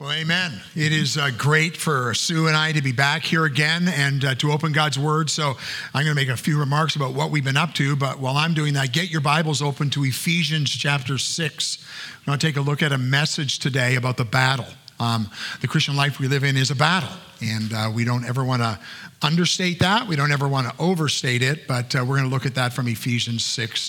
Well, amen. It is uh, great for Sue and I to be back here again and uh, to open God's Word. So I'm going to make a few remarks about what we've been up to. But while I'm doing that, get your Bibles open to Ephesians chapter 6. I'm going to take a look at a message today about the battle. Um, the Christian life we live in is a battle, and uh, we don't ever want to understate that. We don't ever want to overstate it, but uh, we're going to look at that from Ephesians 6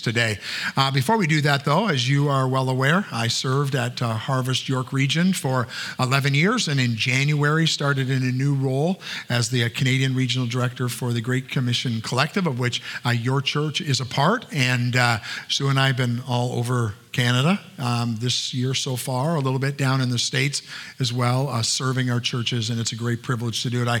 today. Uh, before we do that, though, as you are well aware, I served at uh, Harvest York Region for 11 years and in January started in a new role as the uh, Canadian Regional Director for the Great Commission Collective, of which uh, your church is a part. And uh, Sue and I have been all over Canada um, this year so far, a little bit down in the States as well, serving our churches, and it's a great privilege to do it. I,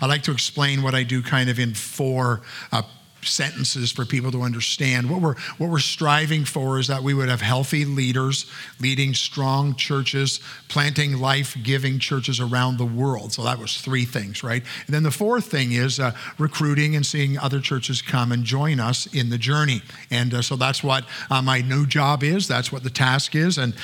I like to explain what what I do kind of in four uh, sentences for people to understand. What we're, what we're striving for is that we would have healthy leaders leading strong churches, planting life giving churches around the world. So that was three things, right? And then the fourth thing is uh, recruiting and seeing other churches come and join us in the journey. And uh, so that's what uh, my new job is. That's what the task is. And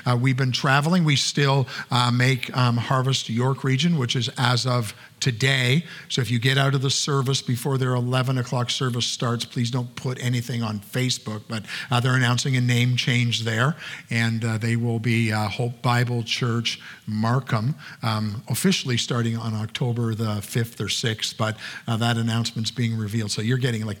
uh, we've been traveling. We still uh, make um, Harvest York Region, which is as of today. So if you get out of the service before their 11 o'clock service starts, please don't put anything on Facebook. But uh, they're announcing a name change there, and uh, they will be uh, Hope Bible Church Markham, um, officially starting on October the 5th or 6th. But uh, that announcement's being revealed. So you're getting like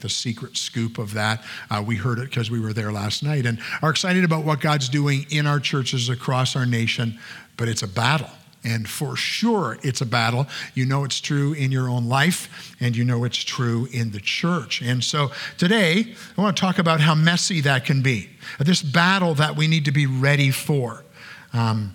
the secret scoop of that. Uh, we heard it because we were there last night and are excited about what God's doing in our churches across our nation, but it's a battle. And for sure, it's a battle. You know it's true in your own life, and you know it's true in the church. And so today, I want to talk about how messy that can be. This battle that we need to be ready for. Um,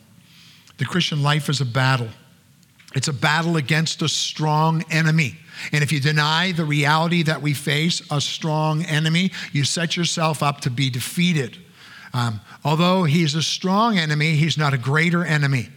the Christian life is a battle, it's a battle against a strong enemy. And if you deny the reality that we face, a strong enemy, you set yourself up to be defeated. Um, although he's a strong enemy, he's not a greater enemy.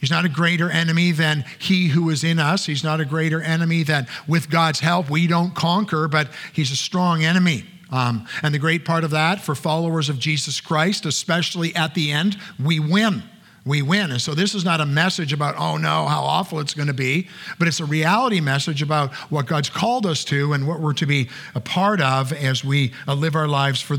He's not a greater enemy than he who is in us. He's not a greater enemy than with God's help we don't conquer, but he's a strong enemy. Um, and the great part of that for followers of Jesus Christ, especially at the end, we win. We win. And so this is not a message about, oh no, how awful it's going to be, but it's a reality message about what God's called us to and what we're to be a part of as we uh, live our lives for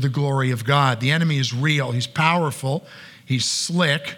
the glory of God. The enemy is real, he's powerful, he's slick,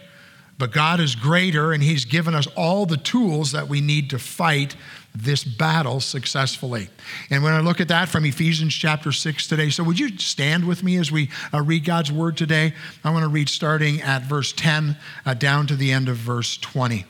but God is greater, and He's given us all the tools that we need to fight this battle successfully. And when I look at that from Ephesians chapter 6 today, so would you stand with me as we uh, read God's word today? I want to read starting at verse 10 uh, down to the end of verse 20.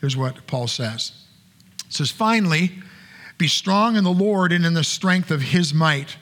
Here's what Paul says It says, Finally, be strong in the Lord and in the strength of his might.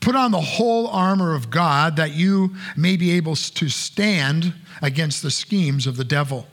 Put on the whole armor of God that you may be able to stand against the schemes of the devil.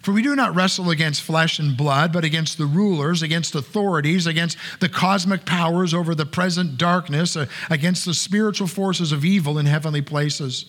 For we do not wrestle against flesh and blood, but against the rulers, against authorities, against the cosmic powers over the present darkness, uh, against the spiritual forces of evil in heavenly places.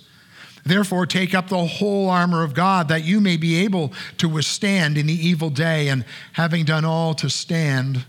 Therefore, take up the whole armor of God that you may be able to withstand in the evil day, and having done all to stand,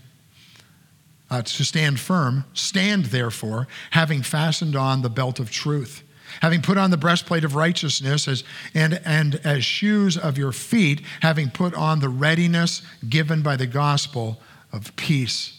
uh, to stand firm. Stand therefore, having fastened on the belt of truth, having put on the breastplate of righteousness, as, and, and as shoes of your feet, having put on the readiness given by the gospel of peace.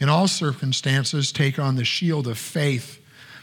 In all circumstances, take on the shield of faith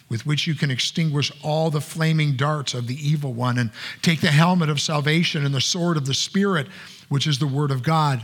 with which you can extinguish all the flaming darts of the evil one, and take the helmet of salvation and the sword of the Spirit, which is the word of God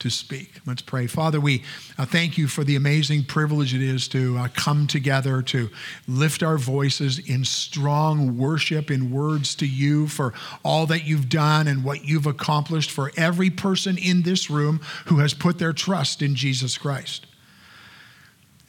to speak. Let's pray. Father, we uh, thank you for the amazing privilege it is to uh, come together, to lift our voices in strong worship, in words to you for all that you've done and what you've accomplished for every person in this room who has put their trust in Jesus Christ.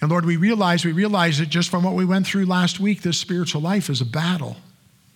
And Lord, we realize, we realize that just from what we went through last week, this spiritual life is a battle.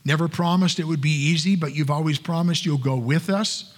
Never promised it would be easy, but you've always promised you'll go with us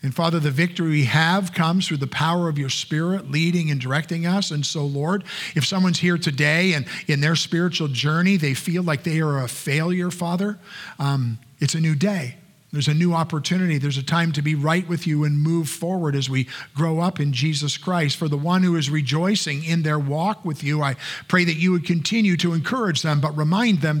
And Father, the victory we have comes through the power of your Spirit leading and directing us. And so, Lord, if someone's here today and in their spiritual journey they feel like they are a failure, Father, um, it's a new day. There's a new opportunity. There's a time to be right with you and move forward as we grow up in Jesus Christ. For the one who is rejoicing in their walk with you, I pray that you would continue to encourage them, but remind them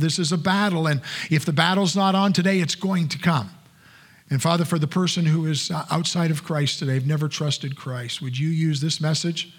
this is a battle. And if the battle's not on today, it's going to come. And Father, for the person who is uh, outside of Christ today, have never trusted Christ, would you use this message?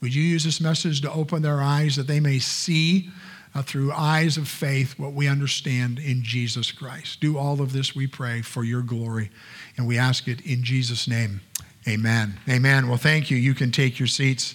Would you use this message to open their eyes that they may see uh, through eyes of faith what we understand in Jesus Christ. Do all of this, we pray, for your glory. And we ask it in Jesus' name. Amen. Amen. Well, thank you. You can take your seats.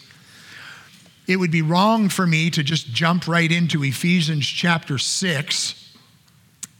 It would be wrong for me to just jump right into Ephesians chapter 6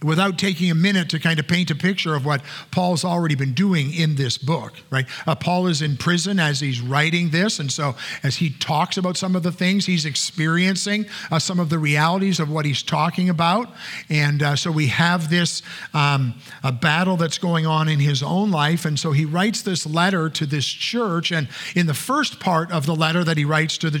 without taking a minute to kind of paint a picture of what Paul's already been doing in this book, right? Uh, Paul is in prison as he's writing this. And so, as he talks about some of the things, he's experiencing uh, some of the realities of what he's talking about. And uh, so, we have this um, a battle that's going on in his own life. And so, he writes this letter to this church. And in the first part of the letter that he writes to the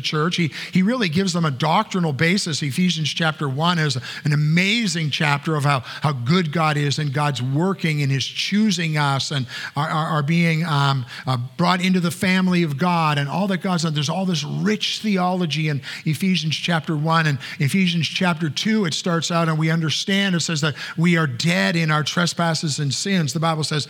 church, he, he really gives them a doctrinal basis. Ephesians chapter 1 is an amazing chapter of how how good God is and God's working and His choosing us and are being um, uh, brought into the family of God and all that God's done. There's all this rich theology in Ephesians chapter 1 and Ephesians chapter 2. It starts out and we understand it says that we are dead in our trespasses and sins. The Bible says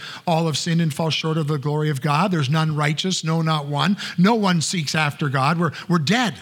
all have sinned and fall short of the glory of God. There's none righteous, no, not one. No one seeks after God. We're, we're dead.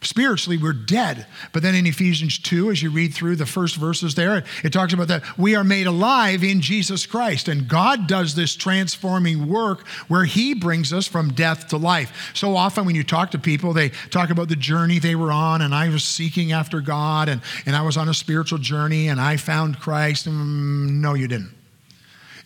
Spiritually, we're dead. But then in Ephesians 2, as you read through the first verses there, it talks about that we are made alive in Jesus Christ. And God does this transforming work where He brings us from death to life. So often when you talk to people, they talk about the journey they were on, and I was seeking after God, and, and I was on a spiritual journey, and I found Christ. Mm, no, you didn't.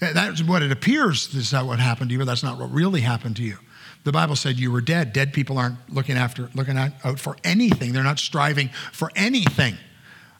That's what it appears is that what happened to you, but that's not what really happened to you. The Bible said you were dead. Dead people aren't looking after, looking out for anything. They're not striving for anything.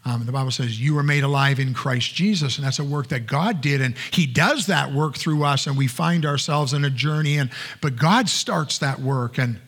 Um, the Bible says you were made alive in Christ Jesus, and that's a work that God did, and He does that work through us, and we find ourselves in a journey. And but God starts that work, and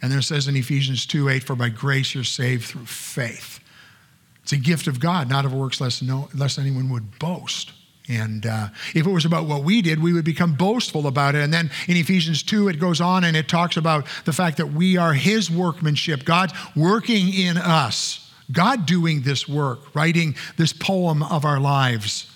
and there says in Ephesians 2 8, for by grace you're saved through faith. It's a gift of God, not of works, lest, no, lest anyone would boast. And uh, if it was about what we did, we would become boastful about it. And then in Ephesians 2, it goes on and it talks about the fact that we are His workmanship, God working in us, God doing this work, writing this poem of our lives.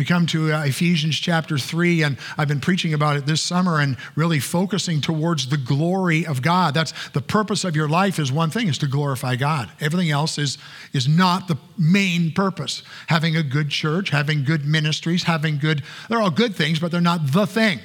We come to uh, Ephesians chapter 3, and I've been preaching about it this summer and really focusing towards the glory of God. That's the purpose of your life is one thing, is to glorify God. Everything else is, is not the main purpose. Having a good church, having good ministries, having good, they're all good things, but they're not the thing.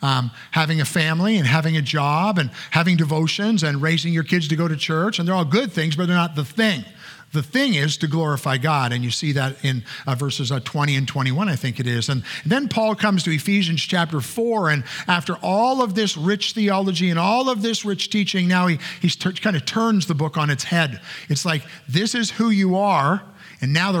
Um, having a family and having a job and having devotions and raising your kids to go to church, and they're all good things, but they're not the thing. The thing is to glorify God, and you see that in uh, verses uh, 20 and 21, I think it is. And then Paul comes to Ephesians chapter 4, and after all of this rich theology and all of this rich teaching, now he, he t- kind of turns the book on its head. It's like, this is who you are, and now the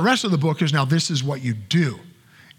rest of the book is now this is what you do.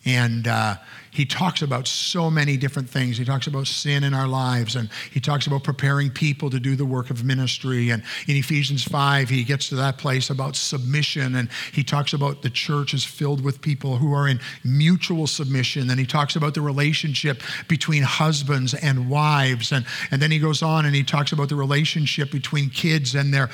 And uh, he talks about so many different things. He talks about sin in our lives, and he talks about preparing people to do the work of ministry. And in Ephesians 5, he gets to that place about submission, and he talks about the church is filled with people who are in mutual submission. And he talks about the relationship between husbands and wives. And, and then he goes on and he talks about the relationship between kids and their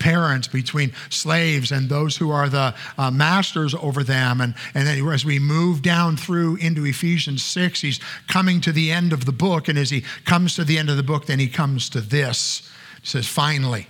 parents, between slaves and those who are the uh, masters over them. And, and then as we move down through into Ephesians, Ephesians 6, he's coming to the end of the book. And as he comes to the end of the book, then he comes to this. He says, finally,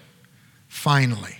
finally.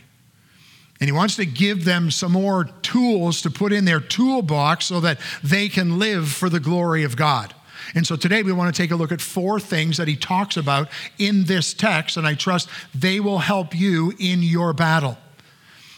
And he wants to give them some more tools to put in their toolbox so that they can live for the glory of God. And so today we want to take a look at four things that he talks about in this text, and I trust they will help you in your battle.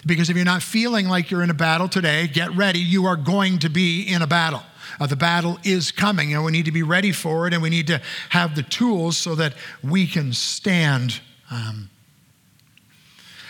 Because if you're not feeling like you're in a battle today, get ready. You are going to be in a battle. Uh, the battle is coming, and we need to be ready for it, and we need to have the tools so that we can stand. Um,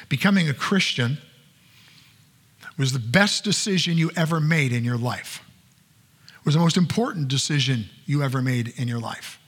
becoming a Christian was the best decision you ever made in your life. It was the most important decision you ever made in your life.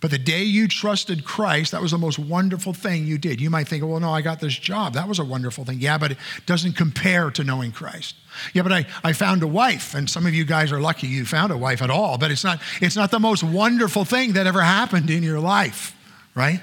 But the day you trusted Christ, that was the most wonderful thing you did. You might think, well, no, I got this job. That was a wonderful thing. Yeah, but it doesn't compare to knowing Christ. Yeah, but I, I found a wife, and some of you guys are lucky you found a wife at all, but it's not, it's not the most wonderful thing that ever happened in your life, right?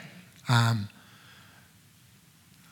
Um,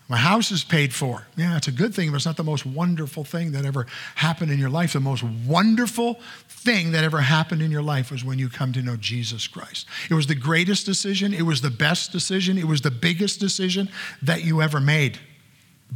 my house is paid for. Yeah, it's a good thing, but it's not the most wonderful thing that ever happened in your life. The most wonderful thing that ever happened in your life was when you come to know Jesus Christ. It was the greatest decision, it was the best decision, it was the biggest decision that you ever made.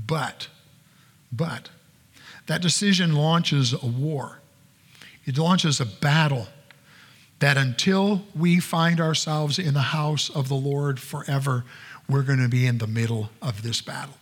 But, but, that decision launches a war, it launches a battle that until we find ourselves in the house of the Lord forever, we're going to be in the middle of this battle.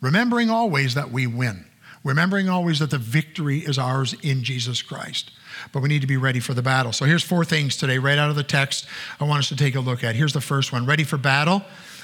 Remembering always that we win, remembering always that the victory is ours in Jesus Christ. But we need to be ready for the battle. So here's four things today, right out of the text, I want us to take a look at. Here's the first one ready for battle.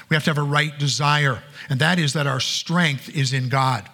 We have to have a right desire, and that is that our strength is in God.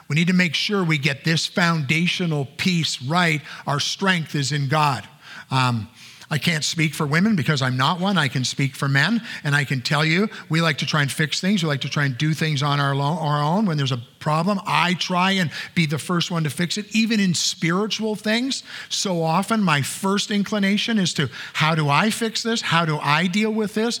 We need to make sure we get this foundational piece right. Our strength is in God. Um, I can't speak for women because I'm not one. I can speak for men. And I can tell you, we like to try and fix things. We like to try and do things on our, own when there's a problem. I try and be the first one to fix it, even in spiritual things. So often, my first inclination is to, how do I fix this? How do I deal with this?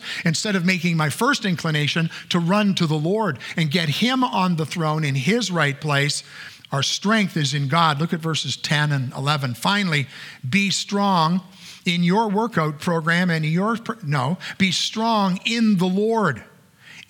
Instead of making my first inclination to run to the Lord and get Him on the throne in His right place. Our strength is in God. Look at verses 10 and 11. Finally, be strong in your workout program and your no be strong in the lord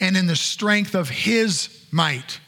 and in the strength of his might.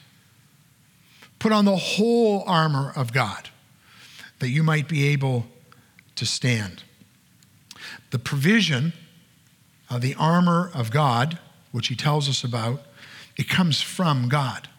Put on the whole armor of god that you might be able to stand. The provision of the armor of god which he tells us about it comes from god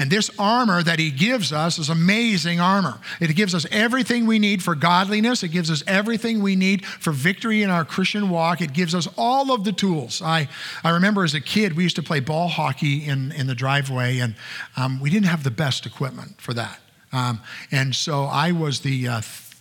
and this armor that he gives us is amazing armor. It gives us everything we need for godliness, it gives us everything we need for victory in our Christian walk. It gives us all of the tools. I, I remember as a kid, we used to play ball hockey in, in the driveway, and um, we didn't have the best equipment for that. Um, and so I was the uh,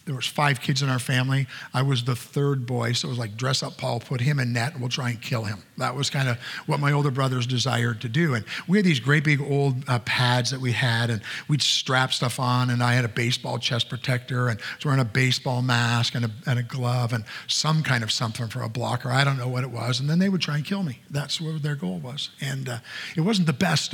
there was five kids in our family. I was the third boy, so it was like dress up Paul, put him in net, and we'll try and kill him. That was kind of what my older brothers desired to do. And we had these great big old uh, pads that we had, and we'd strap stuff on. And I had a baseball chest protector, and was wearing a baseball mask and a, and a glove and some kind of something for a blocker. I don't know what it was. And then they would try and kill me. That's what their goal was. And uh, it wasn't the best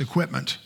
equipment.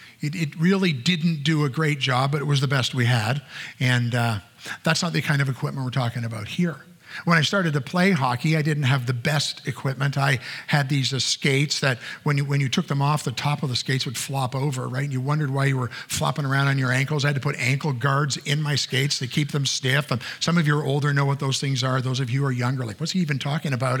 It, it, really didn't do a great job, but it was the best we had. And uh, that's not the kind of equipment we're talking about here. When I started to play hockey, I didn't have the best equipment. I had these uh, skates that, when you, when you took them off, the top of the skates would flop over, right? And you wondered why you were flopping around on your ankles. I had to put ankle guards in my skates to keep them stiff. Some of you are older know what those things are. Those of you who are younger, like, what's he even talking about?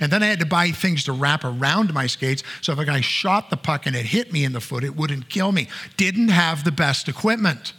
And then I had to buy things to wrap around my skates so if a guy shot the puck and it hit me in the foot, it wouldn't kill me. Didn't have the best equipment.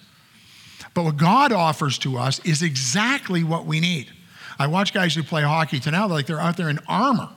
But what God offers to us is exactly what we need. I watch guys who play hockey to now, like they're out there in armor.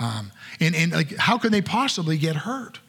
Um, and, and like, how can they possibly get hurt?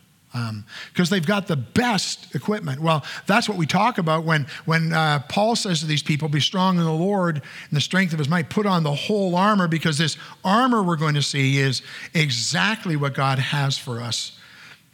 because um, they've got the best equipment. Well, that's what we talk about when, when uh, Paul says to these people, Be strong in the Lord and the strength of his might. Put on the whole armor because this armor we're going to see is exactly what God has for us.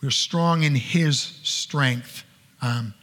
We're strong in his strength. Um,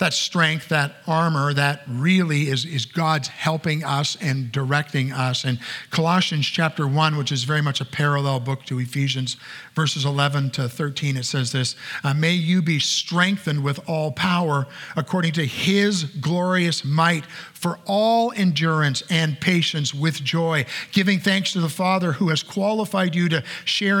that strength, that armor, that really is, is God's helping us and directing us. And Colossians chapter 1, which is very much a parallel book to Ephesians, verses 11 to 13, it says this uh, May you be strengthened with all power according to his glorious might for all endurance and patience with joy, giving thanks to the Father who has qualified you to share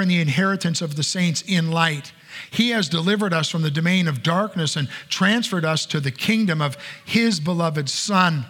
in the inheritance of the saints in light. He has delivered us from the domain of darkness and transferred us to the kingdom of His beloved Son.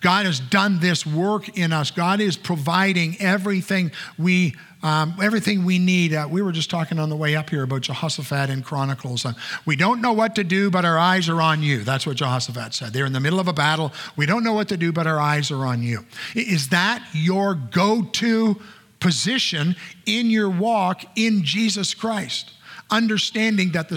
God has done this work in us. God is providing everything we um, everything we need. Uh, we were just talking on the way up here about Jehoshaphat in Chronicles. Uh, we don't know what to do, but our eyes are on you. That's what Jehoshaphat said. They're in the middle of a battle. We don't know what to do, but our eyes are on you. Is that your go to position in your walk in Jesus Christ? understanding that the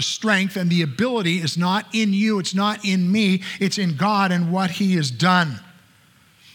strength and the ability is not in you, it's not in me, it's in God and what He has done.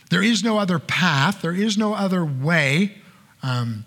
There is no other path, there is no other way. Um,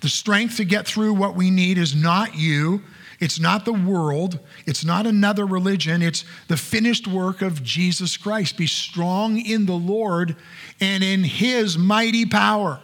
the strength to get through what we need is not you, it's not the world, it's not another religion, it's the finished work of Jesus Christ. Be strong in the Lord and in his mighty power.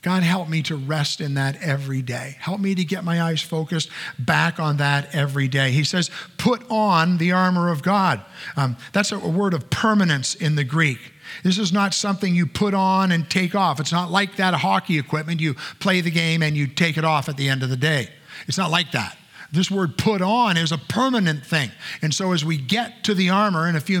God, help me to rest in that every day. Help me to get my eyes focused back on that every day. He says, put on the armor of God. Um, that's a, a word of permanence in the Greek. This is not something you put on and take off. It's not like that hockey equipment. You play the game and you take it off at the end of the day. It's not like that. This word put on is a permanent thing. And so, as we get to the armor in a few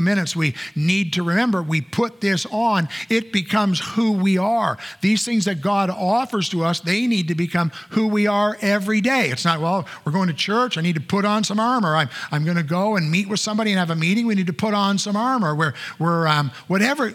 minutes, we need to remember we put this on, it becomes who we are. These things that God offers to us, they need to become who we are every day. It's not, well, we're going to church, I need to put on some armor. I'm, I'm going to go and meet with somebody and have a meeting, we need to put on some armor. We're, we're um, whatever,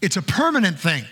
it's a permanent thing.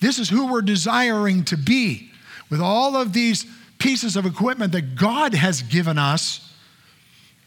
This is who we're desiring to be. With all of these pieces of equipment that God has given us,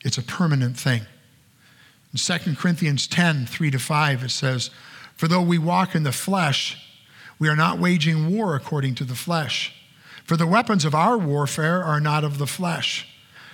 it's a permanent thing. In 2 Corinthians 10 3 to 5, it says, For though we walk in the flesh, we are not waging war according to the flesh. For the weapons of our warfare are not of the flesh,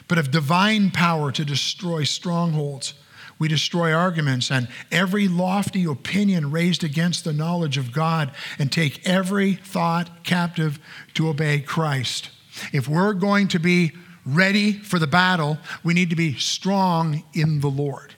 but of divine power to destroy strongholds. We destroy arguments and every lofty opinion raised against the knowledge of God and take every thought captive to obey Christ. If we're going to be ready for the battle, we need to be strong in the Lord.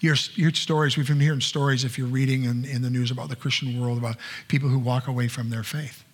Your, your stories, we've been hearing stories if you're reading in, in the news about the Christian world, about people who walk away from their faith.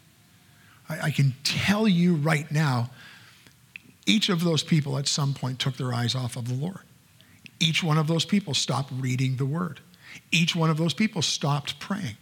I, I can tell you right now, each of those people at some point took their eyes off of the Lord. Each one of those people stopped reading the word. Each one of those people stopped praying.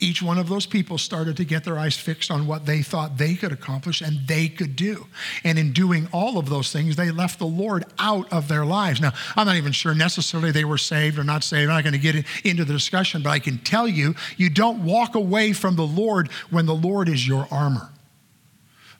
Each one of those people started to get their eyes fixed on what they thought they could accomplish and they could do. And in doing all of those things, they left the Lord out of their lives. Now, I'm not even sure necessarily they were saved or not saved. I'm not going to get into the discussion, but I can tell you, you don't walk away from the Lord when the Lord is your armor.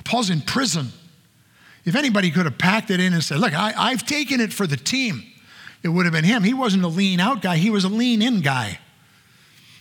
Paul's in prison. If anybody could have packed it in and said, Look, I, have taken it for the team, it would have been him. He wasn't a lean out guy, he was a lean in guy.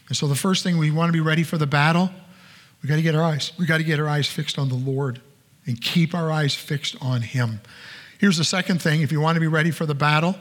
And so the first thing we want to be ready for the battle, we got to get our eyes. We got to get our eyes fixed on the Lord and keep our eyes fixed on him. Here's the second thing, if you want to be ready for the battle,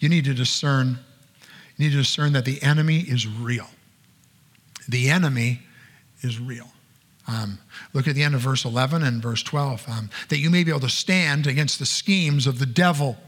you need to discern you need to discern that the enemy is real. The enemy is real. Um, look at the end of verse 11 and verse 12. Um, that you may be able to stand against the schemes of the devil.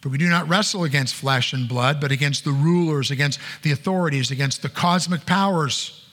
For we do not wrestle against flesh and blood, but against the rulers, against the authorities, against the cosmic powers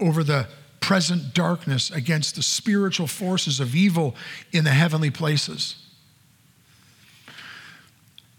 over the present darkness, against the spiritual forces of evil in the heavenly places.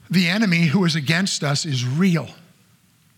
The enemy who is against us is real.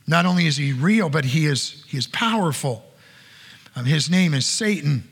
Not only is he real, but he is, he is powerful. Um, his name is Satan.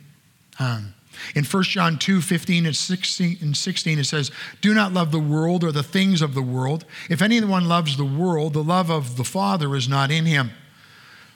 Um, in 1 John 2 15 and 16, and 16, it says, Do not love the world or the things of the world. If anyone loves the world, the love of the Father is not in him.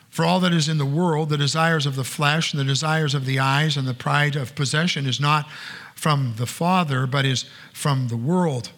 For all that is in the world, the desires of the flesh and the desires of the eyes and the pride of possession is not from the Father, but is from the world.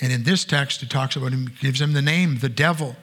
And in this text, it talks about him, gives him the name, the devil.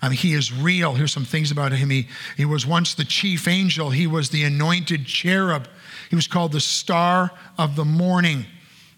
Um, he is real. Here's some things about him. He, he was once the chief angel, he was the anointed cherub. He was called the star of the morning.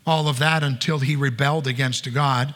All of that until he rebelled against God.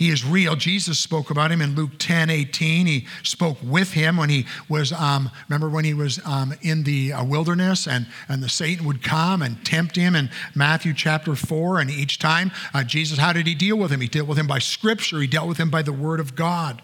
He is real. Jesus spoke about him in Luke 10 18. He spoke with him when he was, um, remember when he was um, in the uh, wilderness and, and the Satan would come and tempt him in Matthew chapter 4. And each time, uh, Jesus, how did he deal with him? He dealt with him by scripture, he dealt with him by the word of God.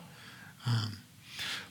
Um,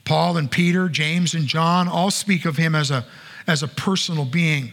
Paul and Peter, James and John all speak of him as a, as a personal being.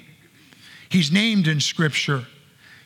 He's named in Scripture.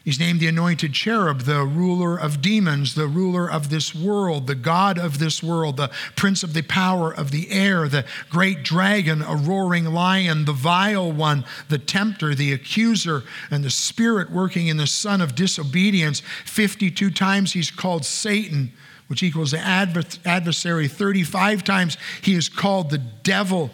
He's named the anointed cherub, the ruler of demons, the ruler of this world, the God of this world, the prince of the power of the air, the great dragon, a roaring lion, the vile one, the tempter, the accuser, and the spirit working in the son of disobedience. 52 times he's called Satan, which equals the adversary. 35 times he is called the devil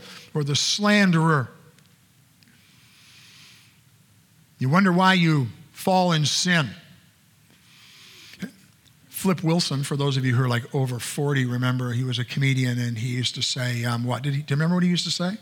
or the slanderer. You wonder why you fall in sin. Flip Wilson, for those of you who are like over 40, remember he was a comedian and he used to say, um, what did he, do you remember what he used to say?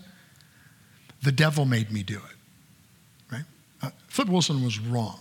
the devil made me do it. Right? Uh, Flip Wilson was wrong.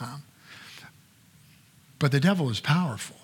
Um, but the devil is powerful.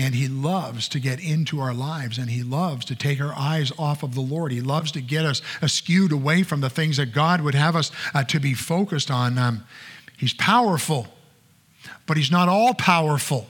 And he loves to get into our lives and he loves to take our eyes off of the Lord. He loves to get us skewed away from the things that God would have us uh, to be focused on. Um, he's powerful, but he's not all powerful.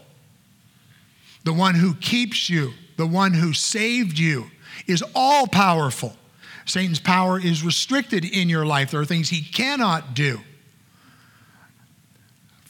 The one who keeps you, the one who saved you, is all powerful. Satan's power is restricted in your life. There are things he cannot do.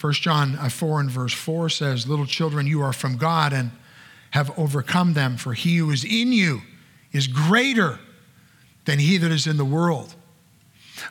1 John uh, 4 and verse 4 says, Little children, you are from God and have overcome them, for he who is in you is greater than he that is in the world.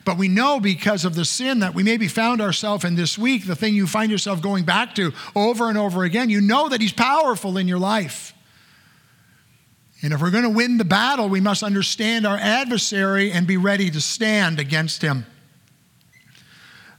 But we know because of the sin that we maybe found ourselves in this week, the thing you find yourself going back to over and over again, you know that he's powerful in your life. And if we're going to win the battle, we must understand our adversary and be ready to stand against him.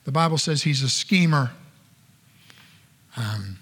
The Bible says he's a schemer um,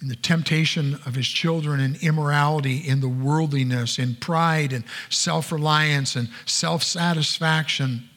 in the temptation of his children in immorality, in the worldliness, in pride and self reliance and self satisfaction.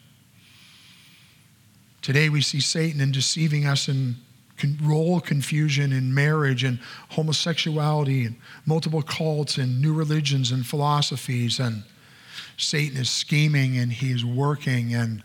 Today we see Satan in deceiving us in role confusion in marriage and homosexuality and multiple cults and new religions and philosophies. And Satan is scheming and he is working and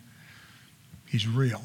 he's real.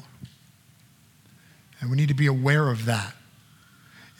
And we need to be aware of that.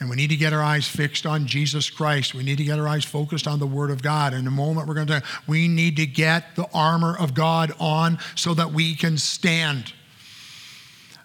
And we need to get our eyes fixed on Jesus Christ. We need to get our eyes focused on the Word of God. In a moment, we're going to, we need to get the armor of God on so that we can stand.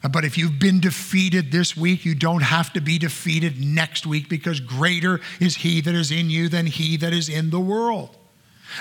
But if you've been defeated this week, you don't have to be defeated next week because greater is He that is in you than He that is in the world.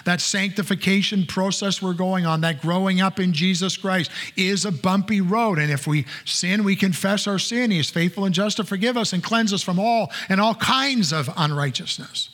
That sanctification process we're going on, that growing up in Jesus Christ, is a bumpy road. And if we sin, we confess our sin. He is faithful and just to forgive us and cleanse us from all and all kinds of unrighteousness.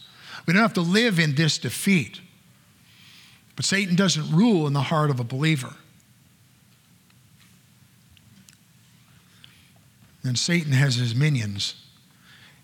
We don't have to live in this defeat. But Satan doesn't rule in the heart of a believer. And Satan has his minions.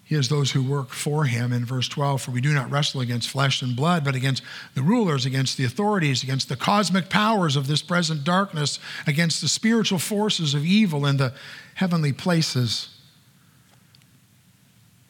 He has those who work for him in verse 12 For we do not wrestle against flesh and blood, but against the rulers, against the authorities, against the cosmic powers of this present darkness, against the spiritual forces of evil in the heavenly places.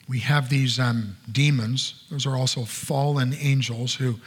We have these um, demons, those are also fallen angels who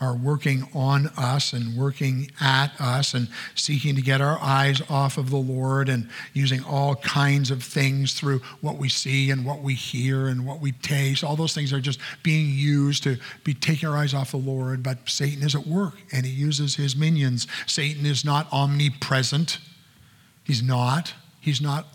are working on us and working at us and seeking to get our eyes off of the Lord and using all kinds of things through what we see and what we hear and what we taste. All those things are just being used to be taking our eyes off the Lord. But Satan is at work and he uses his minions. Satan is not omnipresent. He's not. He's not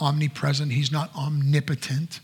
omnipresent. He's not omnipotent.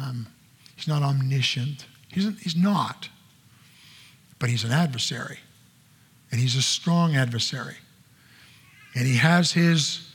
Um, he's not omniscient. He's, he's not but he's an adversary. And he's a strong adversary. And he has his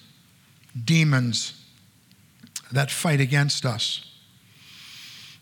demons that fight against us.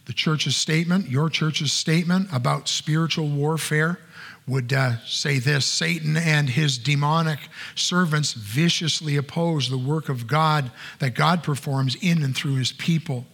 The church's statement, your church's statement about spiritual warfare would uh, say this Satan and his demonic servants viciously oppose the work of God that God performs in and through his people.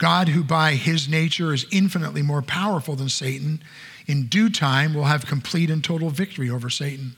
God, who by his nature is infinitely more powerful than Satan, in due time will have complete and total victory over Satan.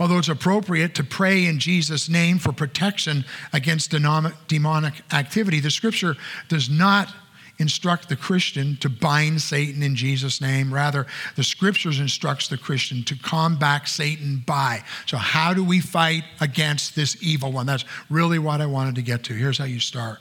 Although it's appropriate to pray in Jesus' name for protection against demonic activity, the scripture does not instruct the Christian to bind Satan in Jesus' name. Rather, the scriptures instructs the Christian to combat Satan by. So, how do we fight against this evil one? That's really what I wanted to get to. Here's how you start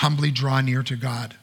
humbly draw near to God,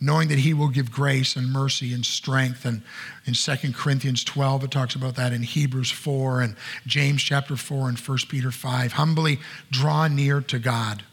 knowing that He will give grace and mercy and strength. And in 2 Corinthians 12, it talks about that in Hebrews 4 and James chapter 4 and 1 Peter 5. Humbly draw near to God.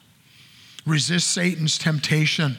Resist Satan's temptation.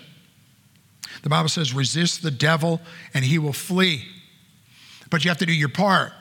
The Bible says, resist the devil and he will flee. But you have to do your part.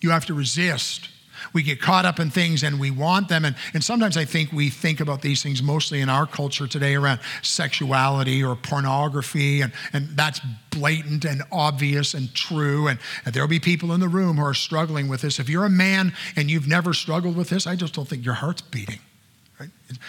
You have to resist. We get caught up in things and we want them. And, and sometimes I think we think about these things mostly in our culture today around sexuality or pornography, and, and that's blatant and obvious and true. And, and there'll be people in the room who are struggling with this. If you're a man and you've never struggled with this, I just don't think your heart's beating.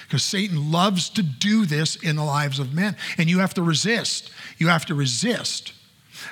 Because Satan loves to do this in the lives of men. And you have to resist. You have to resist.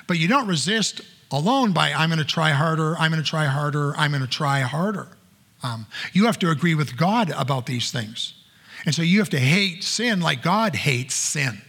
But you don't resist alone by I'm going to try harder, I'm going to try harder, I'm going to try harder. Um, you have to agree with God about these things. And so you have to hate sin like God hates sin.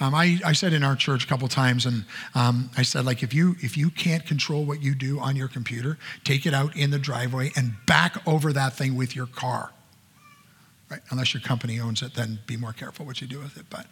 Um, I, I, said in our church a couple times, and um, I said, like, if you if you can't control what you do on your computer, take it out in the driveway and back over that thing with your car. Right? Unless your company owns it, then be more careful what you do with it. But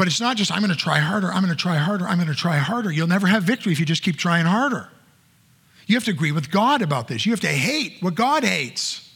but it's not just I'm going to try harder, I'm going to try harder, I'm going to try harder. You'll never have victory if you just keep trying harder. You have to agree with God about this. You have to hate what God hates.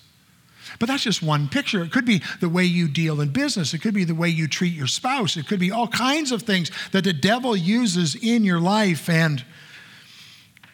But that's just one picture. It could be the way you deal in business, it could be the way you treat your spouse, it could be all kinds of things that the devil uses in your life. And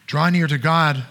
draw near to God,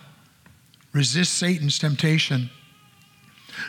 resist Satan's temptation,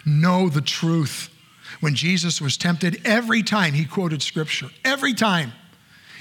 know the truth. When Jesus was tempted, every time he quoted scripture, every time.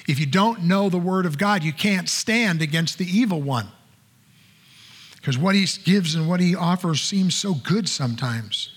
If you don't know the word of God, you can't stand against the evil one. Because what he gives and what he offers seems so good sometimes.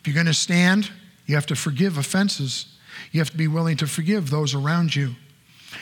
If you're going to stand, you have to forgive offenses. You have to be willing to forgive those around you.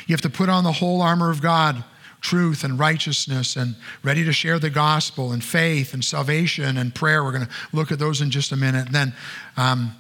You have to put on the whole armor of God truth and righteousness and ready to share the gospel and faith and salvation and prayer. We're going to look at those in just a minute. And then um,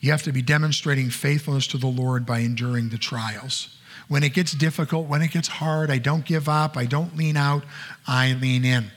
you have to be demonstrating faithfulness to the Lord by enduring the trials. When it gets difficult, when it gets hard, I don't give up, I don't lean out, I lean in.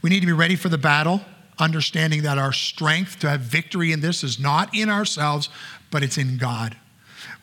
We need to be ready for the battle understanding that our strength to have victory in this is not in ourselves, but it's in God.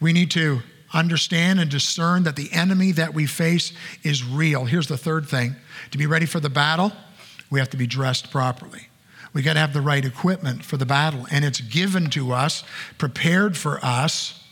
We need to understand and discern that the enemy that we face is real. Here's the third thing to be ready for the battle, we have to be dressed properly. We got to have the right equipment for the battle, and it's given to us, prepared for us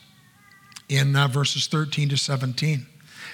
in uh, verses 13 to 17.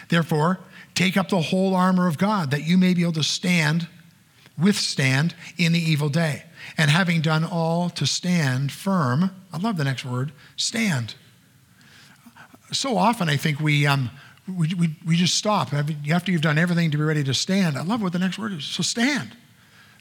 Therefore, take up the whole armor of God that you may be able to stand withstand in the evil day. And having done all to stand firm, I love the next word, stand. So often I think we, um, we, we, we just stop. After you've done everything to be ready to stand, I love what the next word is. So stand.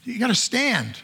You got to stand.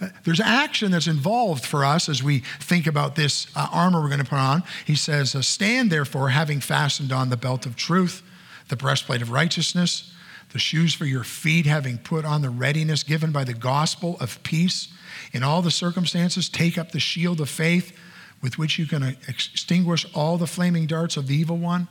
Uh, there's action that's involved for us as we think about this uh, armor we're going to put on. He says, uh, Stand therefore, having fastened on the belt of truth, the breastplate of righteousness the shoes for your feet, having put on the readiness given by the gospel of peace. In all the circumstances, take up the shield of faith with which you can extinguish all the flaming darts of the evil one,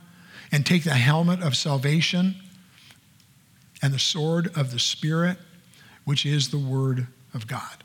and take the helmet of salvation and the sword of the Spirit, which is the Word of God.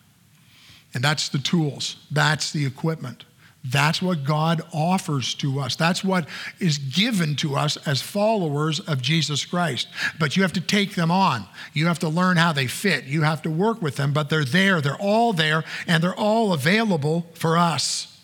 And that's the tools, that's the equipment. That's what God offers to us. That's what is given to us as followers of Jesus Christ. But you have to take them on. You have to learn how they fit. You have to work with them, but they're there. They're all there, and they're all available for us.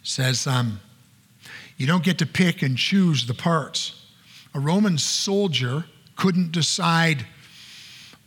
It says, um, you don't get to pick and choose the parts. A Roman soldier couldn't decide,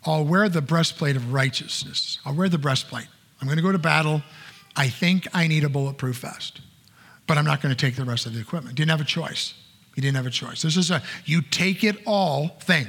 I'll wear the breastplate of righteousness. I'll wear the breastplate. I'm going to go to battle. I think I need a bulletproof vest, but I'm not going to take the rest of the equipment. Didn't have a choice. He didn't have a choice. This is a you take it all thing.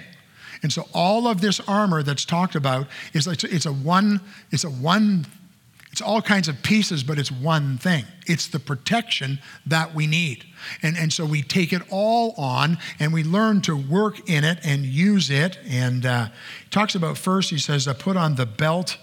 And so all of this armor that's talked about is it's a one, it's a one, it's all kinds of pieces, but it's one thing. It's the protection that we need. And, and so we take it all on and we learn to work in it and use it. And uh, he talks about first, he says, uh, put on the belt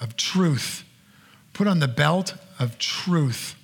of truth put on the belt of truth.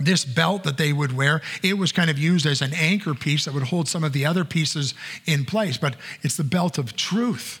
This belt that they would wear, it was kind of used as an anchor piece that would hold some of the other pieces in place, but it's the belt of truth.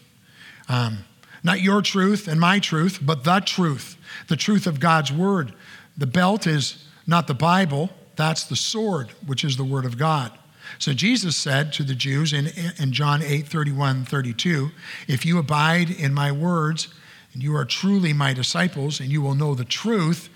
Um, not your truth and my truth, but the truth, the truth of God's word. The belt is not the Bible, that's the sword, which is the word of God. So Jesus said to the Jews in, in John 8 31, 32, If you abide in my words, and you are truly my disciples, and you will know the truth,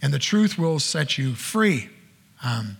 and the truth will set you free. Um,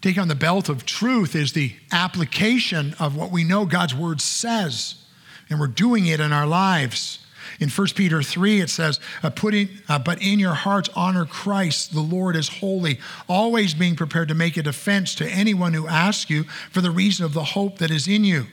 take on the belt of truth is the application of what we know God's word says, and we're doing it in our lives. In 1 Peter 3, it says, uh, putting, uh, But in your hearts honor Christ, the Lord is holy, always being prepared to make a defense to anyone who asks you for the reason of the hope that is in you.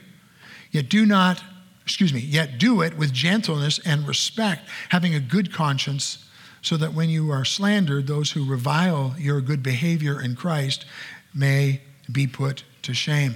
Yet do not excuse me, yet do it with gentleness and respect, having a good conscience, so that when you are slandered, those who revile your good behavior in Christ may be put to shame.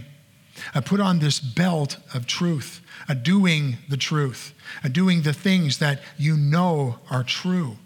Uh, put on this belt of truth, a doing the truth, a doing the things that you know are true.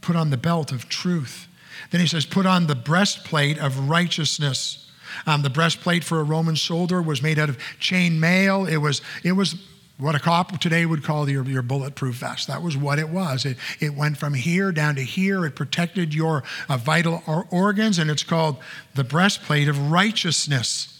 Put on the belt of truth. Then he says, put on the breastplate of righteousness. Um, the breastplate for a Roman soldier was made out of chain mail. It was, it was what a cop today would call your, your bulletproof vest. That was what it was. It, it went from here down to here. It protected your uh, vital or- organs, and it's called the breastplate of righteousness.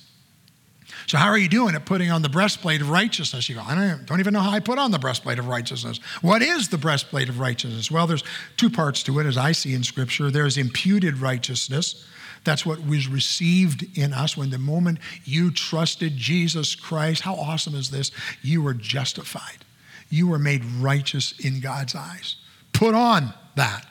So, how are you doing at putting on the breastplate of righteousness? You go, I don't, don't even know how I put on the breastplate of righteousness. What is the breastplate of righteousness? Well, there's two parts to it, as I see in Scripture. There's imputed righteousness. That's what was received in us when the moment you trusted Jesus Christ. How awesome is this? You were justified. You were made righteous in God's eyes. Put on that.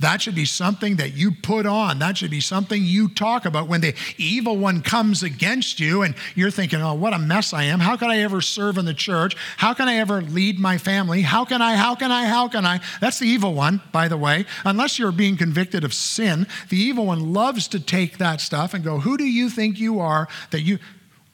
That should be something that you put on. That should be something you talk about when the evil one comes against you and you're thinking, oh, what a mess I am. How can I ever serve in the church? How can I ever lead my family? How can I, how can I, how can I? That's the evil one, by the way. Unless you're being convicted of sin, the evil one loves to take that stuff and go, who do you think you are that you,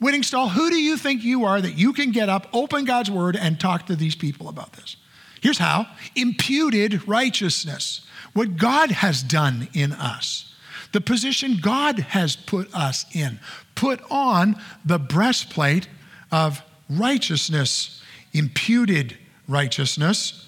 Whittingstall, who do you think you are that you can get up, open God's word, and talk to these people about this? Here's how imputed righteousness what God has done in us, the position God has put us in. Put on the breastplate of righteousness, imputed righteousness.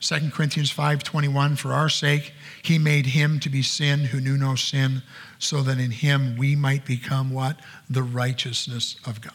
2 Corinthians 5:21 for our sake he made him to be sin who knew no sin so that in him we might become what the righteousness of God.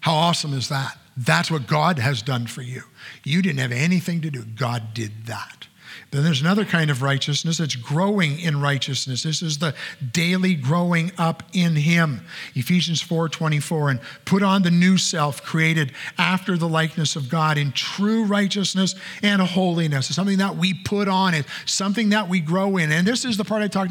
How awesome is that? That's what God has done for you. You didn't have anything to do. God did that. Then there's another kind of righteousness that's growing in righteousness. This is the daily growing up in him. Ephesians 4:24 and put on the new self created after the likeness of God in true righteousness and holiness. It's something that we put on it, something that we grow in. And this is the part I talked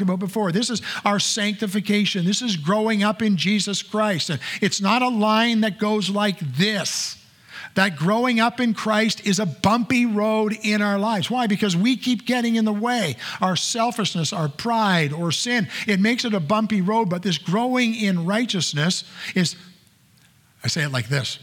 about before. This is our sanctification. This is growing up in Jesus Christ. And it's not a line that goes like this that growing up in Christ is a bumpy road in our lives. Why? Because we keep getting in the way. Our selfishness, our pride, or sin, it makes it a bumpy road. But this growing in righteousness is, I say it like this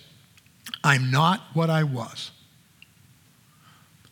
I'm not what I was.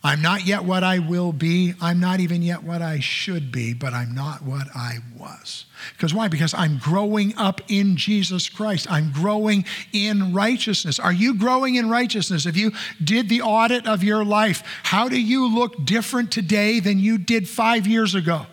I'm not yet what I will be. I'm not even yet what I should be, but I'm not what I was. Because why? Because I'm growing up in Jesus Christ. I'm growing in righteousness. Are you growing in righteousness? If you did the audit of your life, how do you look different today than you did five years ago?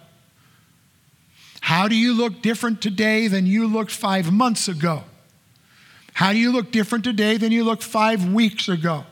How do you look different today than you looked five months ago? How do you look different today than you looked five weeks ago?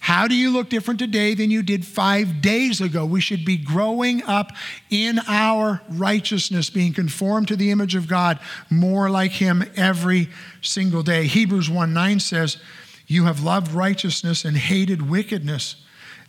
How do you look different today than you did five days ago? We should be growing up in our righteousness, being conformed to the image of God, more like Him every single day. Hebrews 1 9 says, You have loved righteousness and hated wickedness.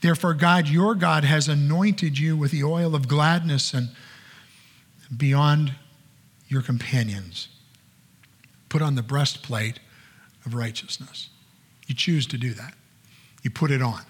Therefore, God, your God, has anointed you with the oil of gladness and beyond your companions. Put on the breastplate of righteousness. You choose to do that. You put it on.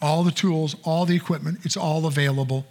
All the tools, all the equipment, it's all available.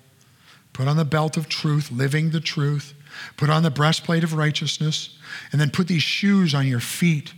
Put on the belt of truth, living the truth. Put on the breastplate of righteousness. And then put these shoes on your feet.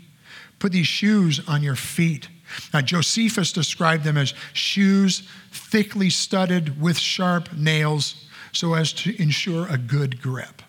Put these shoes on your feet. Now, Josephus described them as shoes thickly studded with sharp nails so as to ensure a good grip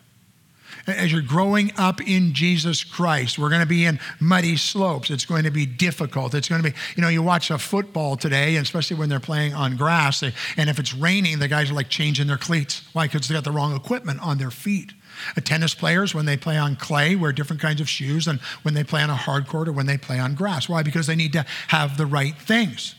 as you're growing up in Jesus Christ. We're going to be in muddy slopes. It's going to be difficult. It's going to be, you know, you watch a football today, especially when they're playing on grass, and if it's raining, the guys are like changing their cleats. Why? Because they got the wrong equipment on their feet. Uh, tennis players, when they play on clay, wear different kinds of shoes than when they play on a hard court or when they play on grass. Why? Because they need to have the right things.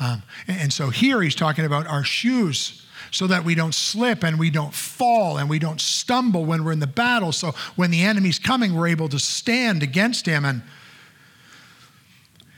Um, and so here he's talking about our shoes so that we don't slip and we don't fall and we don't stumble when we're in the battle. So when the enemy's coming, we're able to stand against him. And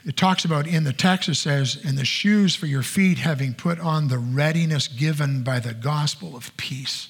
it talks about in the text, it says, in the shoes for your feet, having put on the readiness given by the gospel of peace.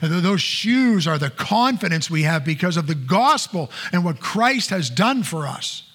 Those shoes are the confidence we have because of the gospel and what Christ has done for us.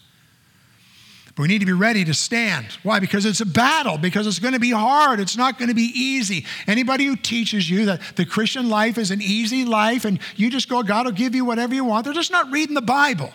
But we need to be ready to stand. Why? Because it's a battle, because it's going to be hard. It's not going to be easy. Anybody who teaches you that the Christian life is an easy life and you just go, God will give you whatever you want, they're just not reading the Bible.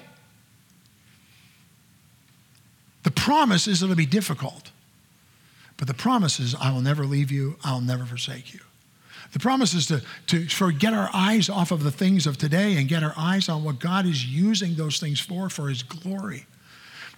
The promise is it'll be difficult. But the promise is, I will never leave you, I'll never forsake you. The promise is to, to for get our eyes off of the things of today and get our eyes on what God is using those things for, for His glory.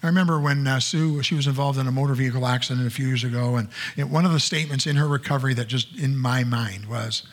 I remember when uh, Sue, she was involved in a motor vehicle accident a few years ago, and one of the statements in her recovery that just in my mind was,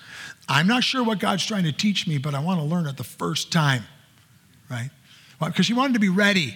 I'm not sure what God's trying to teach me, but I want to learn it the first time, right? Well, because she wanted to be ready.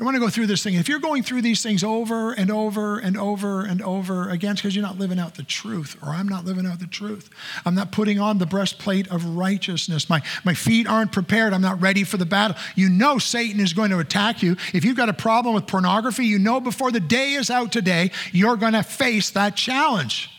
I want to go through this thing. If you're going through these things over and over and over and over again, because you're not living out the truth, or I'm not living out the truth. I'm not putting on the breastplate of righteousness. My, my feet aren't prepared. I'm not ready for the battle. You know Satan is going to attack you. If you've got a problem with pornography, you know before the day is out today, you're going to face that challenge.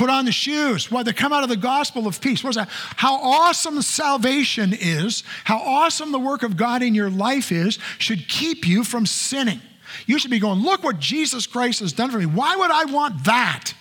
Put on the shoes. What they come out of the gospel of peace. What is that? How awesome salvation is, how awesome the work of God in your life is, should keep you from sinning. You should be going, look what Jesus Christ has done for me. Why would I want that?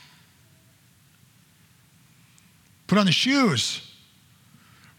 Put on the shoes.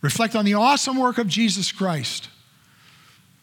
Reflect on the awesome work of Jesus Christ.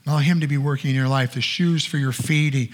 Allow Him to be working in your life. The shoes for your feet. He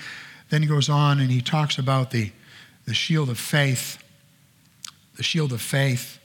then he goes on and he talks about the, the shield of faith the shield of faith.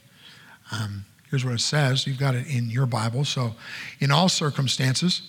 Um, here's what it says. You've got it in your Bible. So, in all circumstances,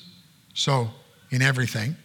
so in everything,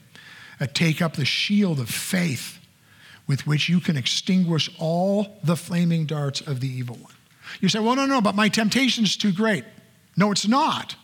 uh, take up the shield of faith with which you can extinguish all the flaming darts of the evil one. You say, well, no, no, but my temptation is too great. No, it's not.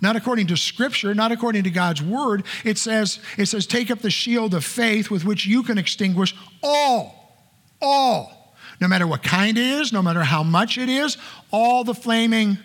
Not according to scripture, not according to God's word. It says, it says, take up the shield of faith with which you can extinguish all, all no matter what kind it is, no matter how much it is, all the flaming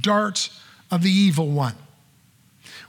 darts of the evil one.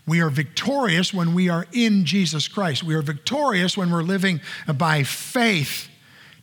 We are victorious when we are in Jesus Christ. We are victorious when we're living by faith.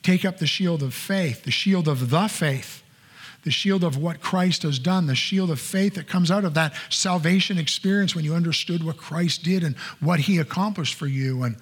Take up the shield of faith, the shield of the faith, the shield of what Christ has done, the shield of faith that comes out of that salvation experience when you understood what Christ did and what he accomplished for you. And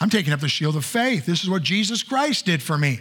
I'm taking up the shield of faith. This is what Jesus Christ did for me.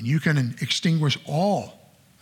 And you can extinguish all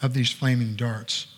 of these flaming darts.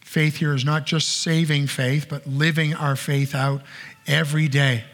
Faith here is not just saving faith, but living our faith out every day.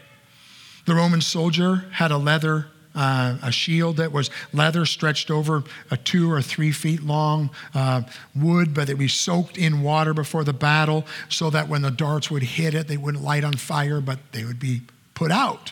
The Roman soldier had a leather, uh, a shield that was leather stretched over a two or three feet long uh, wood, but it would be soaked in water before the battle so that when the darts would hit it, they wouldn't light on fire, but they would be put out.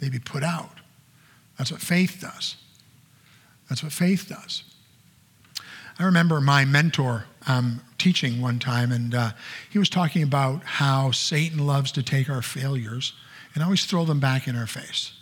They'd be put out. That's what faith does. That's what faith does. I remember my mentor um, teaching one time, and uh, he was talking about how Satan loves to take our failures and always throw them back in our face.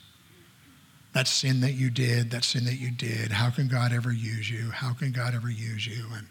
That sin that you did, that sin that you did, how can God ever use you? How can God ever use you? And,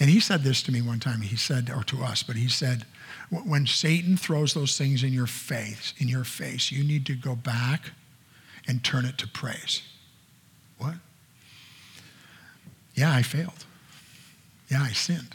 and he said this to me one time. He said, or to us, but he said, when Satan throws those things in your face, in your face, you need to go back and turn it to praise. What? Yeah, I failed. Yeah, I sinned.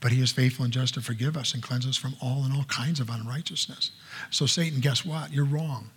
But he is faithful and just to forgive us and cleanse us from all and all kinds of unrighteousness. So, Satan, guess what? You're wrong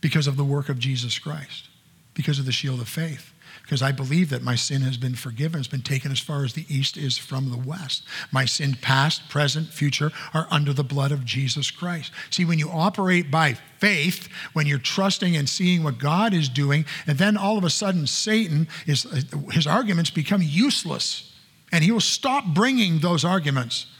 because of the work of Jesus Christ, because of the shield of faith because I believe that my sin has been forgiven. It's been taken as far as the east is from the west. My sin, past, present, future, are under the blood of Jesus Christ. See, when you operate by faith, when you're trusting and seeing what God is doing, and then all of a sudden Satan is his arguments become useless, and he will stop bringing those arguments.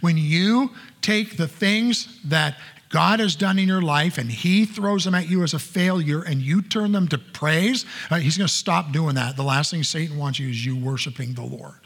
When you take the things that God has done in your life and He throws them at you as a failure and you turn them to praise, uh, He's going to stop doing that. The last thing Satan wants you is you worshiping the Lord.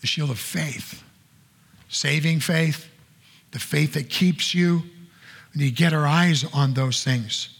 The shield of faith, saving faith, the faith that keeps you. We need to get our eyes on those things.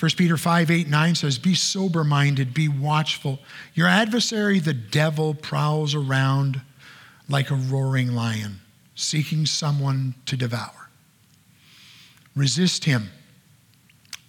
1 Peter 5 8 9 says, Be sober minded, be watchful. Your adversary, the devil, prowls around like a roaring lion seeking someone to devour. Resist him,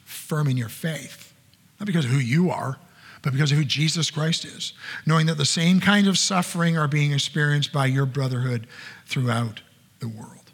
firm in your faith, not because of who you are, but because of who Jesus Christ is, knowing that the same kind of suffering are being experienced by your brotherhood throughout the world.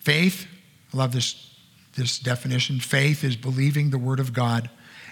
Faith, I love this, this definition. Faith is believing the word of God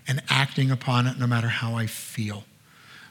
and acting upon it no matter how I feel,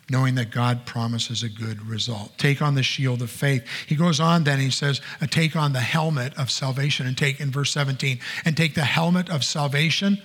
knowing that God promises a good result. Take on the shield of faith. He goes on then, he says, uh, take on the helmet of salvation, and take in verse 17, and take the helmet of salvation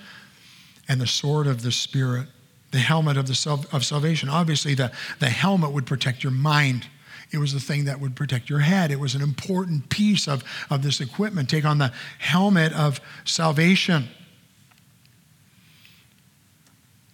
and the sword of the Spirit. The helmet of, the, of salvation. Obviously, the, the helmet would protect your mind. It was the thing that would protect your head. It was an important piece of, of this equipment. Take on the helmet of salvation.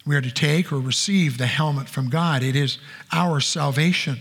We are to take or receive the helmet from God. It is our salvation.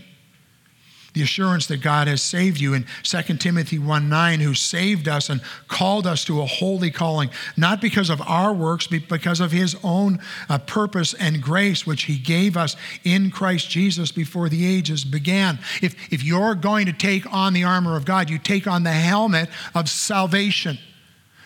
The assurance that God has saved you in 2 Timothy 1 9, who saved us and called us to a holy calling, not because of our works, but because of his own uh, purpose and grace, which he gave us in Christ Jesus before the ages began. If, if you're going to take on the armor of God, you take on the helmet of salvation.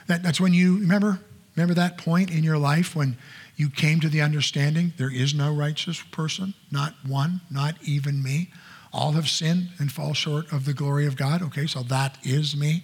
That, that's when you remember, remember that point in your life when you came to the understanding there is no righteous person, not one, not even me. All have sinned and fall short of the glory of God. Okay, so that is me.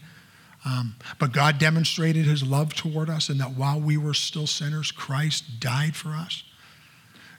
Um, but God demonstrated his love toward us, and that while we were still sinners, Christ died for us.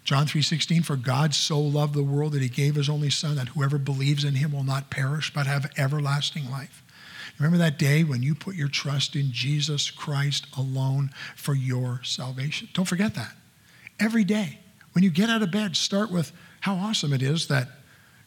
John 3:16 for God so loved the world that he gave his only son that whoever believes in him will not perish but have everlasting life. Remember that day when you put your trust in Jesus Christ alone for your salvation? Don't forget that. Every day, when you get out of bed, start with how awesome it is that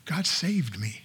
God saved me.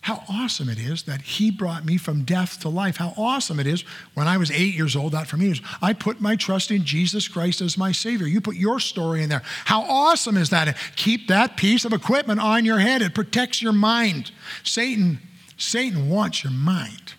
How awesome it is that He brought me from death to life. How awesome it is when I was eight years old, that for me I put my trust in Jesus Christ as my Savior. You put your story in there. How awesome is that? Keep that piece of equipment on your head. It protects your mind. Satan Satan wants your mind.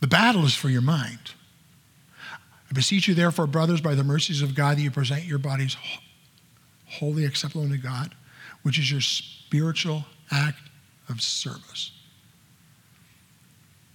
The battle is for your mind. I beseech you, therefore, brothers, by the mercies of God, that you present your bodies holy acceptable unto God, which is your spiritual act of service.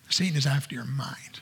Satan is after your mind.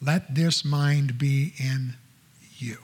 Let this mind be in you.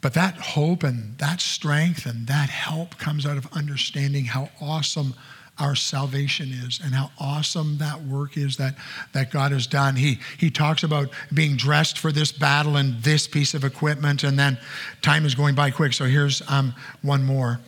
But that hope and that strength and that help comes out of understanding how awesome our salvation is and how awesome that work is that, that God has done. He, he talks about being dressed for this battle and this piece of equipment, and then time is going by quick. So here's um, one more.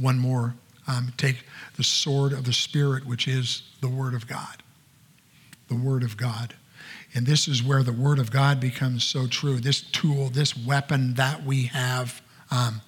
One more. Um, take the sword of the Spirit, which is the Word of God. The Word of God. And this is where the Word of God becomes so true. This tool, this weapon that we have, um,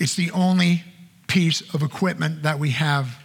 it's the only piece of equipment that we have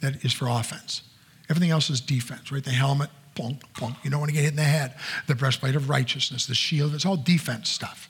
that is for offense. Everything else is defense, right? The helmet, plunk, plunk. You don't want to get hit in the head. The breastplate of righteousness, the shield, it's all defense stuff.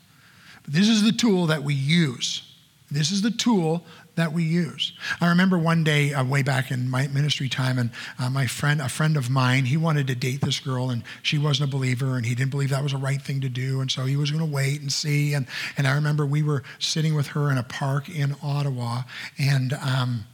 But this is the tool that we use. This is the tool that we use. I remember one day, uh, way back in my ministry time, and uh, my friend, a friend of mine, he wanted to date this girl, and she wasn't a believer, and he didn't believe that was the right thing to do, and so he was going to wait and see. And and I remember we were sitting with her in a park in Ottawa, and. Um,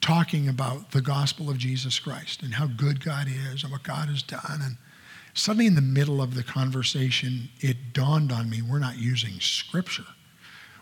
talking about the gospel of Jesus Christ and how good God is and what God has done. And suddenly, in the middle of the conversation, it dawned on me we're not using scripture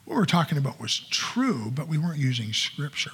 what we were talking about was true, but we weren't using scripture.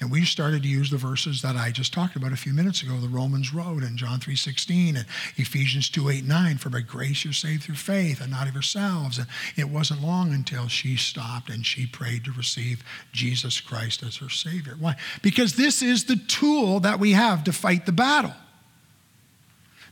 And we started to use the verses that I just talked about a few minutes ago, the Romans road and John 3.16 and Ephesians 2, 8, 9, for by grace you're saved through faith and not of yourselves. And it wasn't long until she stopped and she prayed to receive Jesus Christ as her Savior. Why? Because this is the tool that we have to fight the battle.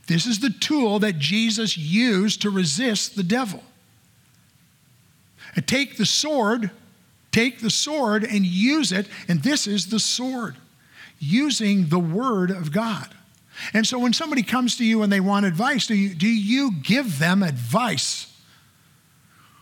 This is the tool that Jesus used to resist the devil. Take the sword, take the sword and use it. And this is the sword, using the word of God. And so when somebody comes to you and they want advice, do you, do you give them advice?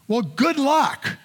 Well, good luck.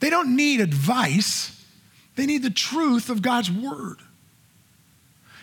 They don't need advice, they need the truth of God's word.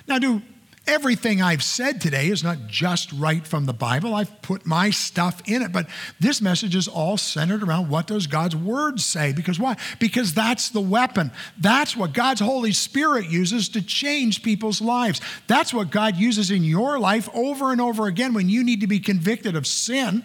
Now, do Everything I've said today is not just right from the Bible. I've put my stuff in it, but this message is all centered around what does God's word say? Because why? Because that's the weapon. That's what God's Holy Spirit uses to change people's lives. That's what God uses in your life over and over again when you need to be convicted of sin.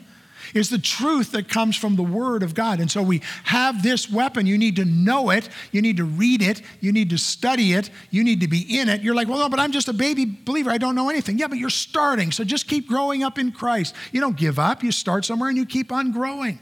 It's the truth that comes from the Word of God. And so we have this weapon. You need to know it. You need to read it. You need to study it. You need to be in it. You're like, well, no, but I'm just a baby believer. I don't know anything. Yeah, but you're starting. So just keep growing up in Christ. You don't give up. You start somewhere and you keep on growing.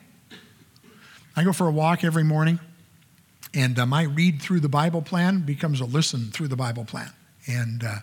I go for a walk every morning, and uh, my read through the Bible plan becomes a listen through the Bible plan. And uh,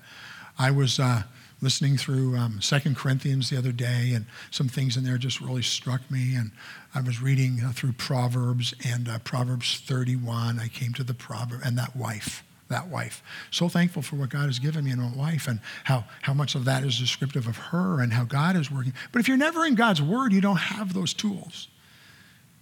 I was. Uh, listening through um, Second Corinthians the other day, and some things in there just really struck me. And I was reading uh, through Proverbs and uh, Proverbs 31. I came to the proverb and that wife, that wife. So thankful for what God has given me in a wife and how, how much of that is descriptive of her and how God is working. But if you're never in God's word, you don't have those tools.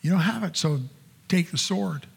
You don't have it. So take the sword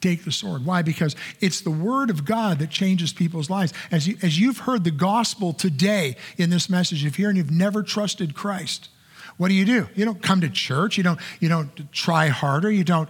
take the sword. Why? Because it's the word of God that changes people's lives. As, you, as you've heard the gospel today in this message, if you're and you've never trusted Christ, what do you do? You don't come to church. You don't, you don't try harder. You don't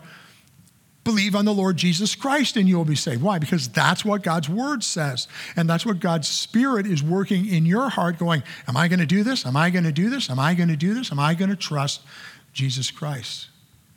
believe on the Lord Jesus Christ and you'll be saved. Why? Because that's what God's word says. And that's what God's spirit is working in your heart, going, Am I going to do this? Am I going to do this? Am I going to do this? Am I going to trust Jesus Christ?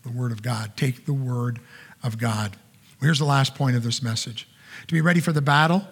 The word of God. Take the word of God. Here's the last point of this message. To be ready for the battle,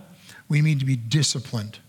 we need to be disciplined,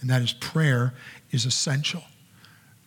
and that is prayer is essential.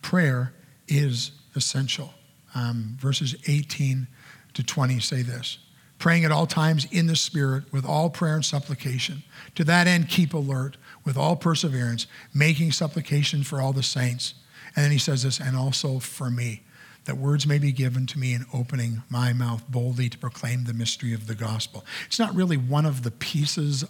Prayer is essential. Um, verses 18 to 20 say this praying at all times in the Spirit with all prayer and supplication. To that end, keep alert with all perseverance, making supplication for all the saints. And then he says this, and also for me that words may be given to me in opening my mouth boldly to proclaim the mystery of the gospel. It's not really one of the pieces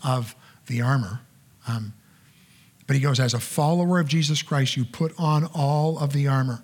of the armor. Um, but he goes, as a follower of Jesus Christ, you put on all of the armor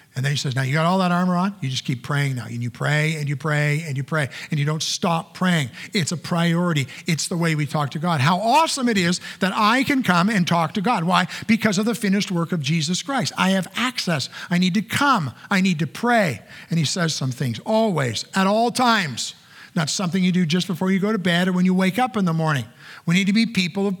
and then he says, Now you got all that armor on, you just keep praying now. And you pray and you pray and you pray and you don't stop praying. It's a priority. It's the way we talk to God. How awesome it is that I can come and talk to God. Why? Because of the finished work of Jesus Christ. I have access. I need to come. I need to pray. And he says some things always, at all times. Not something you do just before you go to bed or when you wake up in the morning. We need to be people of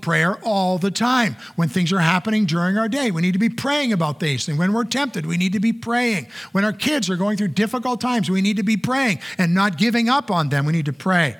prayer all the time. When things are happening during our day, we need to be praying about these things. When we're tempted, we need to be praying. When our kids are going through difficult times, we need to be praying and not giving up on them. We need to pray.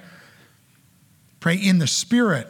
Pray in the Spirit,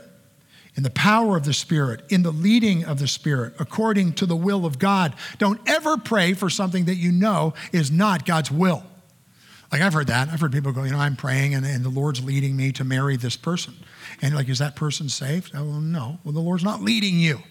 in the power of the Spirit, in the leading of the Spirit, according to the will of God. Don't ever pray for something that you know is not God's will. Like I've heard that. I've heard people go, you know, I'm praying and, and the Lord's leading me to marry this person. And like, is that person saved? Oh, no. Well, the Lord's not leading you.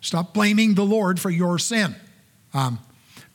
Stop blaming the Lord for your sin. Um,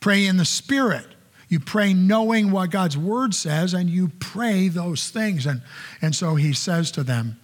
pray in the Spirit. You pray knowing what God's word says, and you pray those things. And, and so he says to them,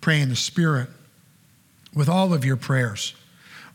pray in the Spirit with all of your prayers,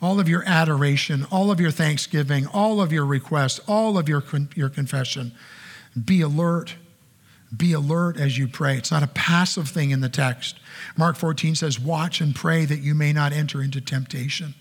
all of your adoration, all of your thanksgiving, all of your requests, all of your, your confession be alert. Be alert as you pray. It's not a passive thing in the text. Mark 14 says, Watch and pray that you may not enter into temptation.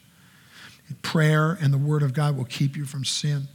Prayer and the Word of God will keep you from sin.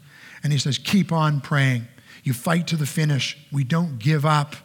And he says, Keep on praying. You fight to the finish. We don't give up.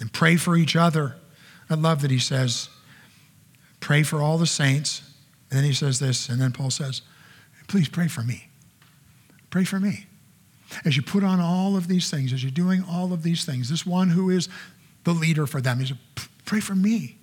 And pray for each other. I love that he says, Pray for all the saints. And then he says this, and then Paul says, Please pray for me. Pray for me. As you put on all of these things, as you're doing all of these things, this one who is the leader for them, he said, pray for me.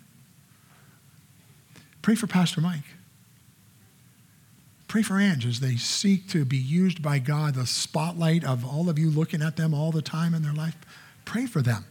Pray for Pastor Mike. Pray for Ange as they seek to be used by God, the spotlight of all of you looking at them all the time in their life. Pray for them.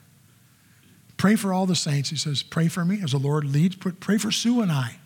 Pray for all the saints. He says, Pray for me as the Lord leads. Pray for Sue and I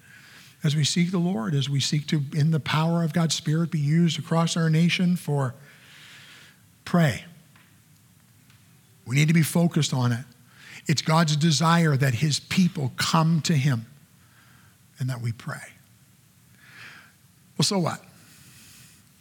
as we seek the Lord, as we seek to, in the power of God's Spirit, be used across our nation for Pray. We need to be focused on it. It's God's desire that his people come to him and that we pray. Well, so what?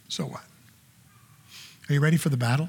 So what? Are you ready for the battle?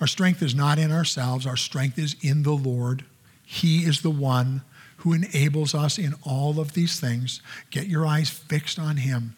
Our strength is not in ourselves, our strength is in the Lord. He is the one who enables us in all of these things. Get your eyes fixed on Him.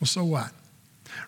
Well, so what?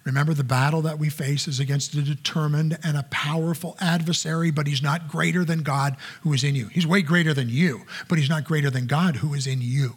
Remember, the battle that we face is against a determined and a powerful adversary, but he's not greater than God who is in you. He's way greater than you, but he's not greater than God who is in you.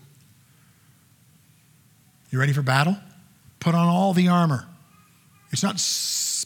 You ready for battle? Put on all the armor. It's not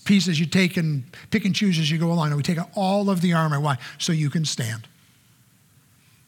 pieces you take and pick and choose as you go along. And we take all of the armor. Why? So you can stand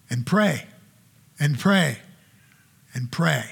and pray and pray and pray.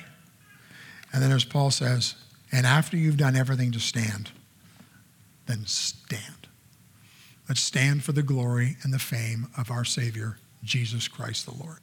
And then, as Paul says, and after you've done everything to stand, then stand. Let's stand for the glory and the fame of our Savior, Jesus Christ the Lord.